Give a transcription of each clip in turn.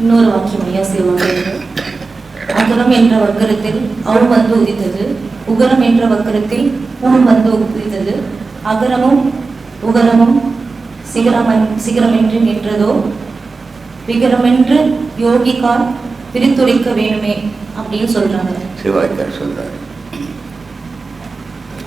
இன்னொரு வாக்கியம் ஐயா சிவமங்கையில் அகரம் என்ற வக்கரத்தில் அவு வந்து உதித்தது உகரம் என்ற வக்கரத்தில் உணம் வந்து உதித்தது. அகரமும் உகரமும் சிகரம் சிகரமென்று நின்றதோ? விகரமென்று யோகிகார் பிரித்துரைக்க வேணுமே அப்படின்னு சொல்றாங்க. சிவாய்க்கார் சொல்றாரு.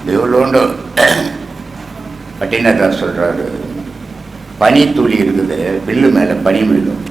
பட்டினதார் பட்டினத்தார் சொல்றாரு துளி இருக்குது பில்லு மேலே பனி விழும்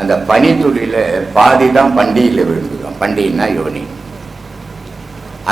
அந்த பனித்துளியில் பாதி தான் பண்டிகையில் விழுந்துடும் பண்டிகைன்னா யோனி.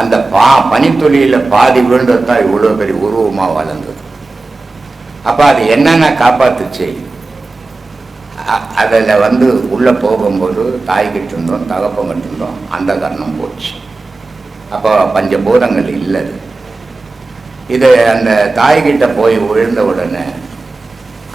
அந்த பா பனித்துளியில் பாதி விழுந்தது தான் இவ்வளோ பெரிய உருவமாக வளர்ந்தது. அப்போ அது என்னென்ன காப்பாத்துச்சு? அதில் வந்து உள்ளே போகும்போது தாய்கிட்ட இருந்தோம் தகப்பங்கிட்ட இருந்தோம் அந்த கர்ணம் போச்சு. அப்போ பஞ்சபூதங்கள் இல்லை அது. இது அந்த தாய்கிட்ட போய் விழுந்த உடனே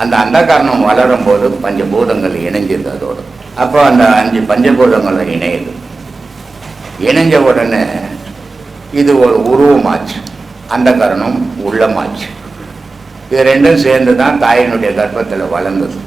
அந்த அந்த காரணம் வளரும் போது பஞ்சபூதங்கள் இணைஞ்சது அதோடு. அப்போ அந்த அஞ்சு பஞ்சபூதங்களை இணையுது. இணைஞ்ச உடனே இது ஒரு உருவமாச்சு. அந்த காரணம் உள்ளமாச்சு. இது ரெண்டும் சேர்ந்து தான் தாயினுடைய கர்ப்பத்தில் வளர்ந்தது.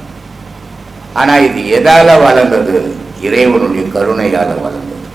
ஆனால் இது எதால் வளர்ந்தது? இறைவனுடைய கருணையால் வளர்ந்தது.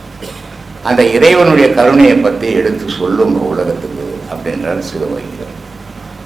அந்த இறைவனுடைய கருணையை பற்றி எடுத்து சொல்லுங்க உலகத்துக்கு அப்படின்றார் சிறுவைகள்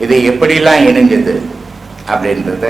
இது எப்படிலாம் இணைஞ்சது? அப்படின்றத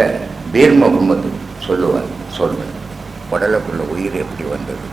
பீர் முகமது சொல்லுவார் சொல்றேன் உடலுக்குள்ள உயிர் எப்படி வந்தது?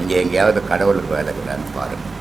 இங்கே எங்கேயாவது கடவுளுக்கு வேலைகிறான்னு பாருங்கள்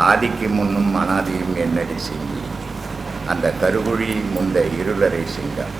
ஆதிக்கு முன்னும் அனாதியும் என்னடி சிங்கி அந்த கருகுழி முந்த இருளரை சிங்கம்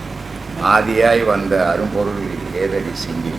ஆதியாய் வந்த அரும்பொருள் ஏதடி சிங்கி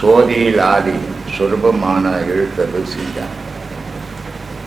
சோதியில் ஆதி சுரூபமான எழுத்தது சிங்கம்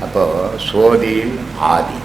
அப்போ சோதியில் ஆதி.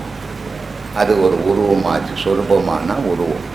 அது ஒரு உருவமாச்சு சொரூபமான உருவம்.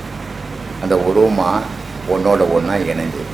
அந்த உருவமாக ஒன்னோட ஒன்றா இணைஞ்சது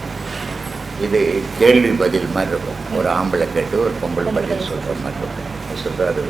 இது கேள்வி பதில் மாதிரி இருக்கும். ஒரு ஆம்பளை கேட்டு ஒரு பொம்பளை பதில் சொல்கிற மாதிரி இருக்கும். சொல்கிறாரு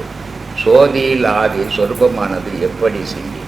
சோதியில் ஆதி சொரூபமானது எப்படி சிங்கி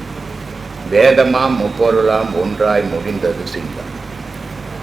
வேதமாம் முப்பொருளாம் ஒன்றாய் முடிந்தது சிங்கம்.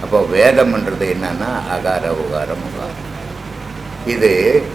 அப்போ வேதம்ன்றது என்னன்னா அகார உகாரம் உகாரம். இது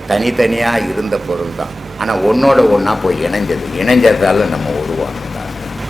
தனித்தனியாக இருந்த பொருள் தான் ஆனால் ஒன்னோட ஒன்றா போய் இணைஞ்சது. இணைஞ்சதால நம்ம உருவானோம்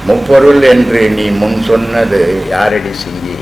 முப்பொருள் என்று நீ முன் சொன்னது யாரடி சிங்கி?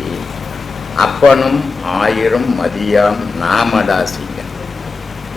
அப்பனும் ஆயிரம் மதியம் நாமடா சிங்கம்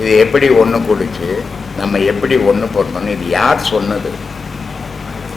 இது எப்படி ஒன்று கொடுத்து நம்ம எப்படி ஒன்று போடணும்னு இது யார் சொன்னது?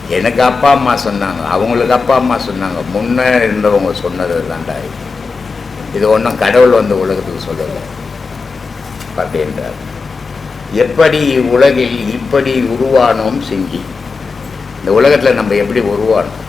எனக்கு அப்பா அம்மா சொன்னாங்க. அவங்களுக்கு அப்பா அம்மா சொன்னாங்க. முன்னே இருந்தவங்க சொன்னது தான்டா இது. இது ஒன்றும் கடவுள் வந்து உலகத்துக்கு சொல்லலை. அப்படின்றார். எப்படி உலகில் இப்படி உருவானோம் சிங்கி. இந்த உலகத்தில் நம்ம எப்படி உருவானோம்?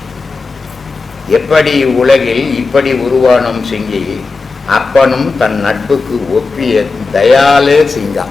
எப்படி உலகில் இப்படி உருவானோம் சிங்கி? அப்பனும் தன் நட்புக்கு ஒப்பிய தயாலே சிங்கா.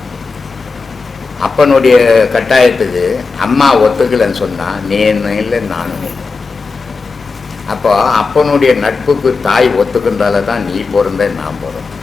அப்பனுடைய கட்டாயத்துக்கு அம்மா ஒத்துக்கலைன்னு சொன்னால் நீ என்ன இல்லை நானும் இல்லை. அப்போ அப்பனுடைய நட்புக்கு தாய் ஒத்துக்கின்றால தான் நீ பிறந்த நான் பிறந்தேன்.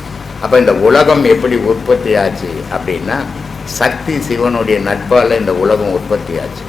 அப்போ இந்த உலகம் எப்படி உற்பத்தி ஆச்சு அப்படின்னா சக்தி சிவனுடைய நட்பால் இந்த உலகம் உற்பத்தி ஆச்சு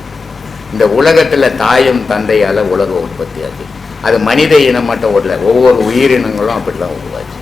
இந்த உலகத்தில் தாயும் தந்தையால் உலகம் உற்பத்தி ஆச்சு அது மனித இனம் மட்டும் ஒவ்வொரு உயிரினங்களும் அப்படிலாம் உருவாச்சு.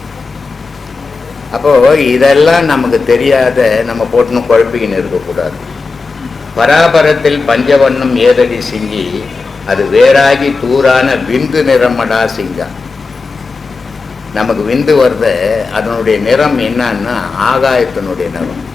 அப்போது இதெல்லாம் நமக்கு தெரியாத நம்ம போட்டுன்னு குழப்பிக்கின்னு இருக்கக்கூடாது. பராபரத்தில் பஞ்சவண்ணம் ஏதடி சிங்கி அது வேறாகி தூரான விந்து நிறமடா சிங்கா. நமக்கு விந்து வருத அதனுடைய நிறம் என்னன்னா ஆகாயத்தினுடைய நிறம்.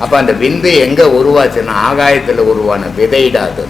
அப்ப அந்த விந்து எங்க உருவாச்சுன்னா ஆகாயத்துல உருவான விதையிடாது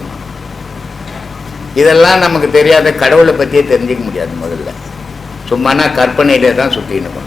இதெல்லாம் நமக்கு தெரியாத கடவுளை பத்தியே தெரிஞ்சுக்க முடியாது முதல்ல. சும்மானா கற்பனையிலே தான் சுற்றின்னு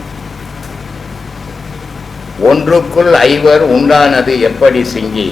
ஒன்றுக்குள் ஐவர் உண்டானது எப்படி சிங்கி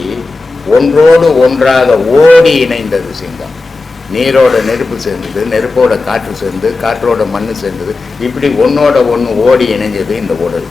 ஒன்றோடு ஒன்றாக ஓடி இணைந்தது சிங்கம். நீரோட நெருப்பு சேர்ந்தது நெருப்போட காற்று சேர்ந்து காற்றோட மண்ணு சேர்ந்தது இப்படி ஒன்னோட ஒன்று ஓடி இணைஞ்சது இந்த உடல்.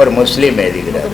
ஒரு முஸ்லீம் எழுதுகிறார்.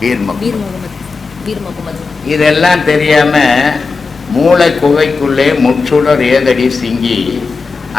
பீர் முகமது இதெல்லாம் தெரியாம மூ குகைக்குள்ளே முச்சுடர் ஏதடி சிங்கி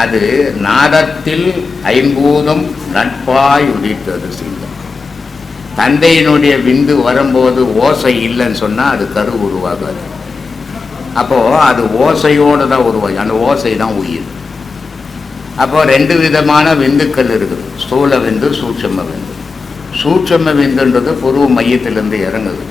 அது நாதத்தில் ஐம்பூதம் நட்பாய் உதித்தது சிங்கம். தந்தையினுடைய விந்து வரும்போது ஓசை இல்லைன்னு சொன்னால் அது கரு உருவாகாது. அப்போது அது ஓசையோடு தான் உருவாகும். அந்த ஓசை தான் உயிர். அப்போ ரெண்டு விதமான விந்துக்கள் இருக்குது. ஸ்தூல விந்து சூட்சம விந்து. சூட்சம விந்துன்றது புருவ மையத்திலிருந்து இறங்குது.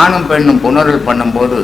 ஆணும் பெண்ணும் புணரல் பண்ணும்போது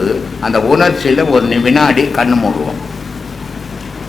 அந்த உணர்ச்சியில் ஒரு வினாடி கண்ணு மூடுவோம்.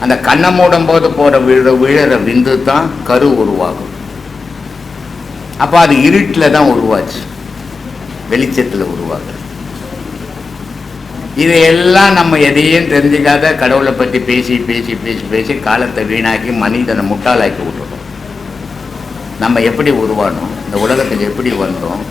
அந்த கண்ணை மூடும் போது போகிற விழ விழுற விந்து தான் கரு உருவாகும். அப்போ அது இருட்டில் தான் உருவாச்சு. வெளிச்சத்தில் உருவாகுது. இதையெல்லாம் நம்ம எதையும் தெரிஞ்சுக்காத கடவுளை பற்றி பேசி பேசி பேசி பேசி காலத்தை வீணாக்கி மனிதனை முட்டாளாக்கி விட்டுறோம் நம்ம எப்படி உருவானோம்? இந்த உலகத்துக்கு எப்படி வந்தோம்?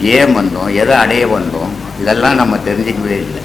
ஏன் வந்தோம்? எதை அடைய வந்தோம்? இதெல்லாம் நம்ம தெரிஞ்சுக்கவே இல்லை.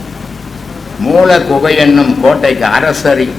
மூல குகை என்னும் கோட்டைக்கு அரசரி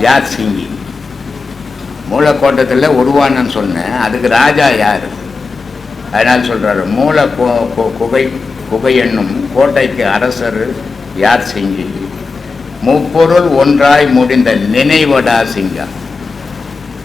யார் சிங்கி? மூலக்கோட்டத்தில் உருவானன்னு சொன்னேன். அதுக்கு ராஜா யார்? அதனால் சொல்கிறாரு மூல குகை குகை என்னும் கோட்டைக்கு அரசர் யார் சிங்கி? முப்பொருள் ஒன்றாய் முடிந்த நினைவடா சிங்கா?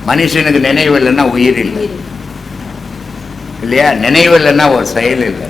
மனுஷனுக்கு நினைவு இல்லைன்னா உயிர் இல்லை. இல்லையா? நினைவு இல்லைன்னா ஒரு செயல் இல்லை.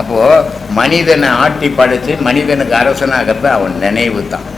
அப்போது மனிதனை ஆட்டி படைச்சு மனிதனுக்கு அரசனாகிறது அவன் நினைவு தான்.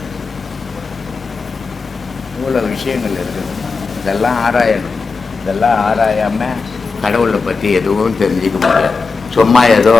இவ்வளோ விஷயங்கள் இருக்குது இதெல்லாம் ஆராயணும். இதெல்லாம் ஆராயாமல் கடவுளை பற்றி எதுவும் தெரிஞ்சுக்க முடியாது. சும்மா ஏதோ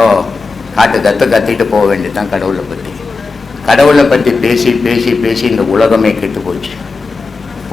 காட்டு கற்று கத்திட்டு போக வேண்டியதுதான் கடவுளை பற்றி கடவுளை பற்றி பேசி பேசி பேசி இந்த உலகமே கெட்டு போச்சு.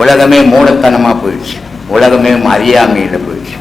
உலகமே மூடத்தனமாக போயிடுச்சு. உலகமே அறியாமையில் போயிடுச்சு.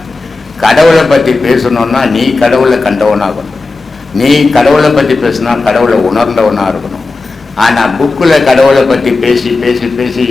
கடவுளை பற்றி பேசணுன்னா நீ கடவுளை கண்டவனாகணும். நீ கடவுளை பற்றி பேசினா கடவுளை உணர்ந்தவனாக இருக்கணும். ஆனால் புக்கில் கடவுளை பற்றி பேசி பேசி பேசி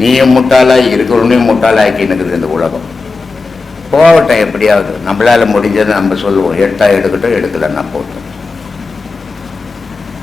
நீயும் முட்டாளாக இருக்கிறவனையும் முட்டாளாக்கி இருக்குது இந்த உலகம். போகட்டும் எப்படியாவது. நம்மளால முடிஞ்சதை நம்ம சொல்லுவோம். எடுத்தால் எடுக்கட்டும் எடுக்கலன்னா போட்டோம்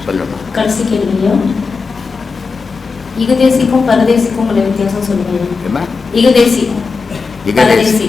சொல்லணும். கடைசி கேள்வியா இகதேசிக்கும் பரதேசிக்கும் உள்ள வித்தியாசம் சொல்லுங்க. இகதேசி. பரதேசி.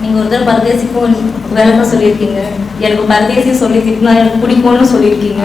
நீங்க ஒரு தடவை பரதேசிக்கும் விளக்கம் சொல்லியிருக்கீங்க. எனக்கு பரதேசி சொல்லி திட்டினா எனக்கு பிடிக்கும்னு சொல்லியிருக்கீங்க.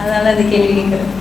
அதனால அந்த கேள்வி கேட்குறேன்.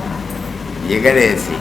இகதேசி.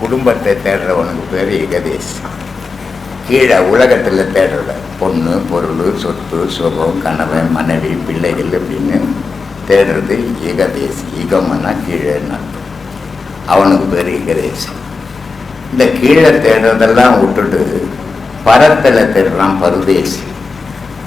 குடும்பத்தை தேடுறவனுக்கு பேர் இகதேசி. கீழே உலகத்தில் தேடுறத பொண்ணு பொருள் சொத்து சுகம் கணவன் மனைவி பிள்ளைகள் அப்படின்னு தேடுறது இகதேசி ஈகம்னா கீழேன்னு அர்த்தம். அவனுக்கு பேர் இகதேசி இந்த கீழே தேடுறதெல்லாம் விட்டுட்டு பரத்தில் தேடுறான் பருதேசி.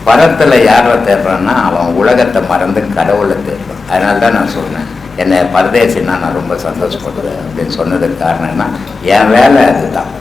பரத்தில் யாரை தேடுறான்னா அவன் உலகத்தை மறந்து கடவுளை தேடுறான். அதனால தான் நான் சொன்னேன் என்னை பரதேசின்னா நான் ரொம்ப சந்தோஷப்படுறேன் அப்படின்னு சொன்னதுக்கு காரணம்னா என் வேலை அதுதான்.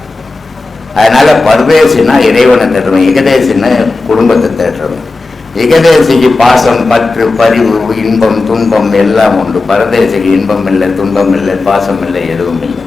அதனால் பரதேசினா இறைவனை தேடுறவன் இகதேசின்னா குடும்பத்தை தேடுறவன். இகதேசிக்கு பாசம் பற்று பரிவு இன்பம் துன்பம் எல்லாம் உண்டு. பரதேசிக்கு இன்பம் இல்லை துன்பம் இல்லை பாசம் இல்லை எதுவும் இல்லை.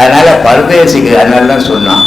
அதனால பரதேசிக்கு அதனால தான் சொன்னான்.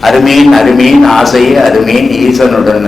அருமையின் அருமையின் ஆசையே அருமையின் ஈசனுடன்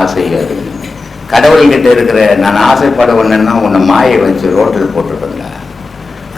ஆசை அருமீன். கடவுள்கிட்ட இருக்கிற நான் ஆசைப்படுவேன்னா உன்னை மாயை வச்சு ரோட்டில் போட்டுருப்பேங்க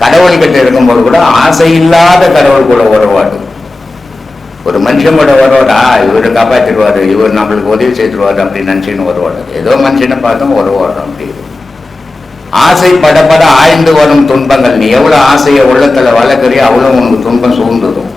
கடவுள்கிட்ட இருக்கும்போது கூட ஆசை இல்லாத கடவுள் கூட உறவாடும் ஒரு மனுஷனோட கூட வருவாரா? இவர் காப்பாற்றிடுவார் இவர் நம்மளுக்கு உதவி செய்திருவார் அப்படின்னு நினச்சின்னு வருவாடு ஏதோ மனுஷனை பார்த்தோம் உறவாடுறோம் அப்படி. ஆசைப்பட பட ஆய்ந்து வரும் துன்பங்கள். நீ எவ்வளோ ஆசையை உள்ளத்தில் வளர்க்குறியோ அவ்வளோ உனக்கு துன்பம் சூழ்ந்துடும்.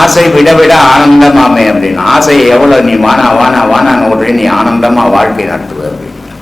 ஆசை விட விட ஆனந்தமாமே அப்படின்னு. ஆசையை எவ்வளோ நீ வானா வானா வானான்னு ஓடுறி நீ ஆனந்தமாக வாழ்க்கை நடத்துவ அப்படின்னு.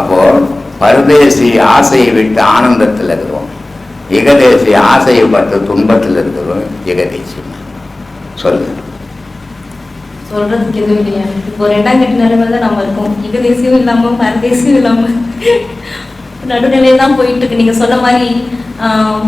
அப்போ பரதேசி ஆசையை விட்டு ஆனந்தத்தில் இருக்கிறோம். இகதேசி ஆசையை பட்டு துன்பத்தில் இருக்கிறோம் இகதேசி சொல்லு சொல்றதுக்கு எதுவும் இல்லையா. இப்போ ரெண்டாம் கட்ட நிலைமை தான் நம்ம இருக்கோம். இகதேசியும் இல்லாம பரதேசியும் இல்லாம நடுநிலையில தான் போயிட்டு இருக்கு. நீங்க சொன்ன மாதிரி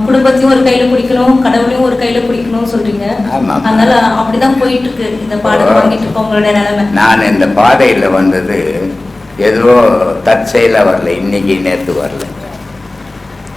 குடும்பத்தையும் ஒரு கையில பிடிக்கணும் கடவுளையும் ஒரு கையில பிடிக்கணும் சொல்றீங்க. அதனால அப்படிதான் போயிட்டு இருக்கு. இந்த பாடம் வாங்கிட்டு இருக்கோம் உங்களுடைய நிலைமை. நான் இந்த பாதையில் வந்தது ஏதோ தற்செயலாக வரல. இன்னைக்கு நேற்று வரல.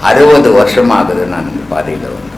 அறுபது வருஷமாகுது நான் இந்த பாதையில் வந்து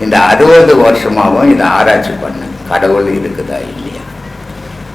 இந்த அறுபது வருஷமாகவும் இதை ஆராய்ச்சி பண்ணேன் கடவுள் இருக்குதா இல்லையா?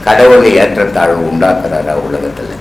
கடவுள் ஏற்றத்தாழ்வு உண்டாக்குறாரா உலகத்தில்?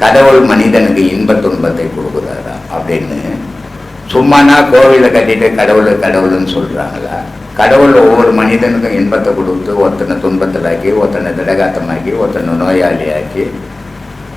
கடவுள் மனிதனுக்கு இன்ப துன்பத்தை கொடுக்குறாரா? அப்படின்னு சும்மானா கோவிலை கட்டிட்டு கடவுள் கடவுள்னு சொல்கிறாங்களா கடவுள் ஒவ்வொரு மனிதனுக்கும் இன்பத்தை கொடுத்து ஒருத்தனை துன்பத்தில் ஆக்கி ஒருத்தனை திடகாத்தமாக்கி ஒருத்தனை நோயாளியாக்கி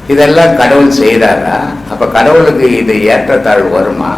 இதெல்லாம் கடவுள் செய்கிறாரா அப்போ கடவுளுக்கு இது ஏற்றத்தாழ்வு வருமா?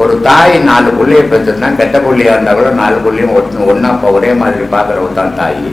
ஒரு தாய் நாலு புள்ளையை பெற்றுனா கெட்ட புள்ளையா இருந்தால் கூட நாலு புள்ளையும் ஒன்று ஒன்றா இப்போ ஒரே மாதிரி பார்க்குறவ தான் தாய்.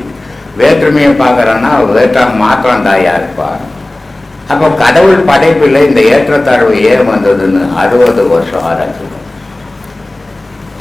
வேற்றுமையை பார்க்குறான்னா வேற்றா மாற்றம் தாயா இருப்பார் அப்போ கடவுள் படைப்பில் இந்த ஏற்றத்தாழ்வு ஏன் வந்ததுன்னு அறுபது வருஷம் ஆராய்ச்சி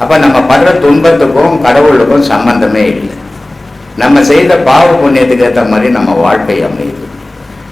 அப்போ நம்ம படுற துன்பத்துக்கும் கடவுளுக்கும் சம்பந்தமே இல்லை. நம்ம செய்த பாவ புண்ணியத்துக்கு ஏற்ற மாதிரி நம்ம வாழ்க்கை அமையுது.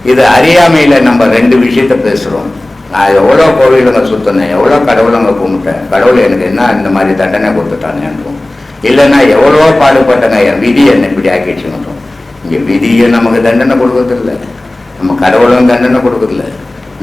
இது அறியாமையில் நம்ம ரெண்டு விஷயத்த பேசுகிறோம் நான் எவ்வளோ கோவிலுங்க சுற்றினேன் எவ்வளோ கடவுளுங்க கும்பிட்டேன். கடவுள் எனக்கு என்ன இந்த மாதிரி தண்டனை கொடுத்துட்டானேன்றோம் இல்லைன்னா எவ்வளோ பாடுபட்டேங்க என் விதி என்னை இப்படி ஆக்கிடுச்சுன்றோம் இங்கே விதியை நமக்கு தண்டனை கொடுக்கறதில்ல. நம்ம கடவுளும் தண்டனை கொடுக்கறதில்ல.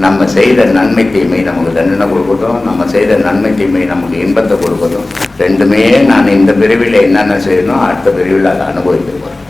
நம்ம செய்த நன்மை தீமை நமக்கு தண்டனை கொடுக்கட்டும். நம்ம செய்த நன்மை தீமை நமக்கு இன்பத்தை கொடுக்கட்டும். ரெண்டுமே நான் இந்த பிரிவில் என்னென்ன செய்யணும் அடுத்த பிரிவில் அதை அனுபவிக்க போகிறேன்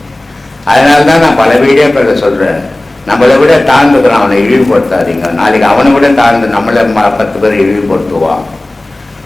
அதனால தான் நான் பல வீடியோக்களில் சொல்கிறேன் நம்மளை விட தாழ்ந்துக்கிறான் அவனை இழிவுபடுத்தாதீங்க. நாளைக்கு அவனை விட தாழ்ந்து நம்மளை ம- பத்து பேர் இழிவுபடுத்துவான்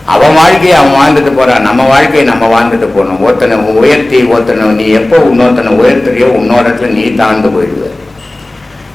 அவன் வாழ்க்கையை அவன் வாழ்ந்துட்டு போறான். நம்ம வாழ்க்கையை நம்ம வாழ்ந்துட்டு போகணும். ஒருத்தனை உயர்த்தி ஒருத்தனை நீ எப்போ இன்னொருத்தனை உயர்த்துறியோ இன்னொரு இடத்துல நீ தாழ்ந்து போயிடுவ.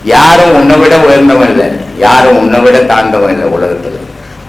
யாரும் உன்னை விட உயர்ந்தவன் இல்லை. யாரும் உன்னை விட தாழ்ந்தவன் இல்லை உலகத்தில்.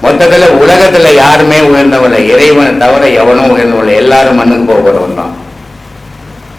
மொத்தத்தில் உலகத்தில் யாருமே உயர்ந்தவன் இல்லை. இறைவனை தவிர எவனும் உயர்ந்தவன் இல்லை. எல்லாரும் மண்ணுக்கு போகிறவன் தான்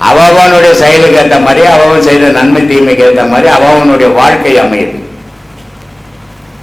அவனுடைய செயலுக்கு ஏற்ற மாதிரி அவன் செய்த நன்மை தீமைக்கு ஏற்ற மாதிரி அவனுடைய வாழ்க்கை அமையுது.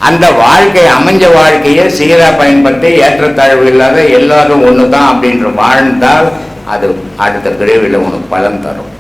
அந்த வாழ்க்கை அமைஞ்ச வாழ்க்கையை சீராக பயன்படுத்தி ஏற்றத்தாழ்வு இல்லாத எல்லாரும் ஒன்று தான் அப்படின்ற வாழ்ந்தால் அது அடுத்த பிறவியில் உனக்கு பலன் தரும்.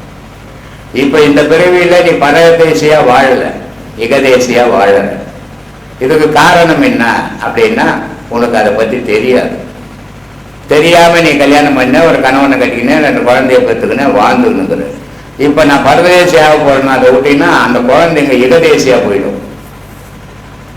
இப்போ இந்த பிறவியில் நீ பரதேசியாக வாழலை இகதேசியாக வாழலை. இதுக்கு காரணம் என்ன அப்படின்னா உனக்கு அதை பற்றி தெரியாது. தெரியாம நீ கல்யாணம் பண்ண ஒரு கணவனை கட்டிக்கினேன் ரெண்டு குழந்தைய பெற்றுக்கினேன் வாழ்ந்துருந்துரு இப்போ நான் பரதேசியாக போறேன்னா அதை விட்டீங்கன்னா அந்த குழந்தைங்க இடதேசியாக போயிடும்.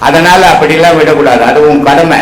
அதனால அப்படிலாம் விடக்கூடாது. அது உன் கடமை.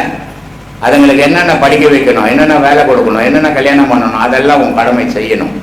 அதுங்களுக்கு என்னென்ன படிக்க வைக்கணும் என்னென்ன வேலை கொடுக்கணும் என்னென்ன கல்யாணம் பண்ணணும் அதெல்லாம் உன் கடமை செய்யணும்.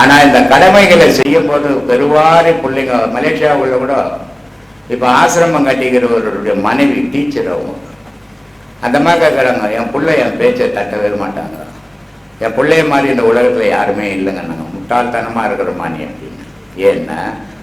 ஆனா இந்த கடமைகளை செய்யும் போது பெருவாரி பிள்ளைங்க மலேசியாவில் கூட இப்போ ஆசிரமம் கட்டிக்கிறவருடைய மனைவி டீச்சர் அவங்க. அந்த மாதிரி கேட்குறாங்க என் பிள்ளை என் பேச்சை தட்டவே மாட்டாங்க. என் பிள்ளைய மாதிரி இந்த உலகத்தில் யாருமே இல்லைங்க நாங்கள் முட்டாள்தனமாக இருக்கிற மாணி அப்படின்னு. ஏன்னா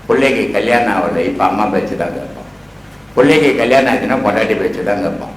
பிள்ளைக்கு கல்யாணம் ஆகலை இப்போ அம்மா பேச்சு தான் கேட்போம். பிள்ளைக்கு கல்யாணம் ஆச்சுன்னா பொண்டாட்டி பேச்சு தான் கேட்போம்.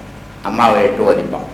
அம்மாவை எட்டு ஒதிப்போம்.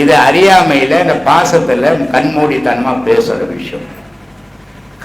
இது அறியாமையில் இந்த பாசத்தில் கண்மூடித்தனமாக பேசுகிற விஷயம்.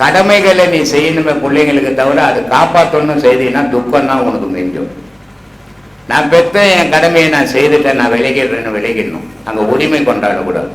கடமைகளை நீ செய்யணுமே பிள்ளைங்களுக்கு தவிர அது காப்பாற்றணும் செய்தீங்கன்னா துக்கம் தான் உனக்கு மிஞ்சும். நான் பெத்த என் கடமையை நான் செய்துட்டேன் நான் விலகிடுறேன்னு விலகிடணும் அங்கே உரிமை கொண்டாடக்கூடாது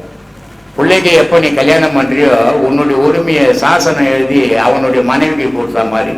பிள்ளைக்கு எப்போ நீ கல்யாணம் பண்ணுறியோ உன்னுடைய உரிமையை சாசனம் எழுதி அவனுடைய மனைவிக்கு கொடுத்த மாதிரி.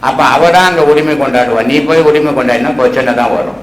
அப்போ அவ தான் அங்கே உரிமை கொண்டாடுவா. நீ போய் உரிமை கொண்டாடினா பிரச்சனை தான் வரும்.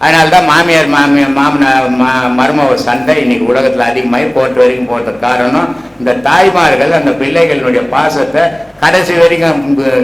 அதனால தான் மாமியார் மாமியார் மாமனார் மா மருமக சண்டை இன்னைக்கு உலகத்தில் அதிகமாகி போட்டு வரைக்கும் போட்டது காரணம் இந்த தாய்மார்கள் அந்த பிள்ளைகளுடைய பாசத்தை கடைசி வரைக்கும்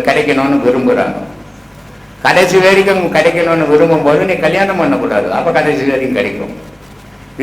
கிடைக்கணும்னு விரும்புகிறாங்க கடைசி வரைக்கும் கிடைக்கணும்னு விரும்பும் போது நீ கல்யாணம் பண்ணக்கூடாது. அப்போ கடைசி வரைக்கும் கிடைக்கும்.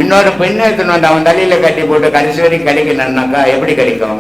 இன்னொரு பெண்ணை எடுத்துன்னு வந்து அவன் தலையில கட்டி போட்டு கடைசி வரைக்கும் கிடைக்கணும்னாக்கா எப்படி கிடைக்கும்?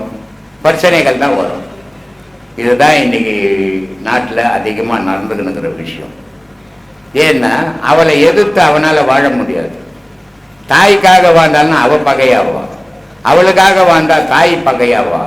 பிரச்சனைகள் தான் வரும். இதுதான் இன்னைக்கு நாட்டில் அதிகமாக நடந்துக்கணுங்கிற விஷயம். ஏன்னா அவளை எதிர்த்து அவனால் வாழ முடியாது. தாய்க்காக வாழ்ந்தாலும் அவள் பகையாவா? அவளுக்காக வாழ்ந்தா தாய் பகையாவா?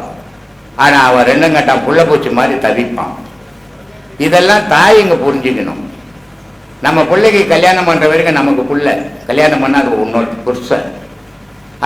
ஆனால் அவன் ரெண்டும் கட்டான் புள்ள பூச்சி மாதிரி தவிப்பான். இதெல்லாம் தாய் இங்க புரிஞ்சுக்கணும். நம்ம பிள்ளைக்கு கல்யாணம் பண்ற வரைக்கும் நமக்கு புள்ள. கல்யாணம் பண்ணா அது இன்னொரு புருஷன்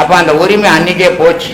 அப்ப அந்த உரிமை அன்னைக்கே போச்சு.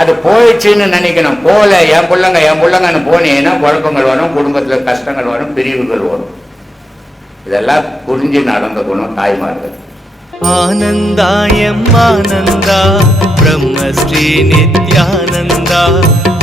அது போயிடுச்சுன்னு நினைக்கணும். போல என் பிள்ளைங்க என் பிள்ளைங்கன்னு போனீங்கன்னா குழப்பங்கள் வரும் குடும்பத்துல கஷ்டங்கள் வரும் பிரிவுகள் வரும். இதெல்லாம் புரிஞ்சு நடந்துக்கணும் தாய்மார்கள். ஆனந்தாயம் ஆனந்தா பிரம்மஸ்ரீ நித்யானந்தா.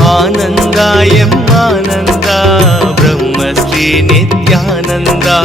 ஆனந்தா எம் ஆனந்தா பிரம்மஸ்ரீ நித்யானந்தா.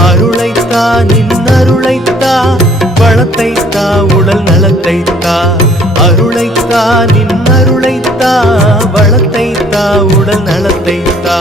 அருளைத்தா நின் அருளைத்தா வளத்தைத்தா உடல் நலத்தைத்தா. அருளைத்தா நின் அருளைத்தா வளத்தைத்தா உடல் நலத்தைத்தா.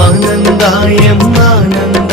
ஆனந்தா எம் ஆனந்தா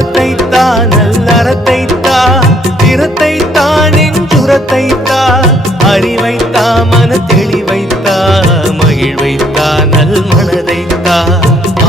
மரத்தை தா நல்லறத்தை தா திறத்தை தானின் சுரத்தை தா அறிவை தா மன தெளிவை தா மகிழ்வை தா நல் மனதை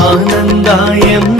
ஆனந்தாயம்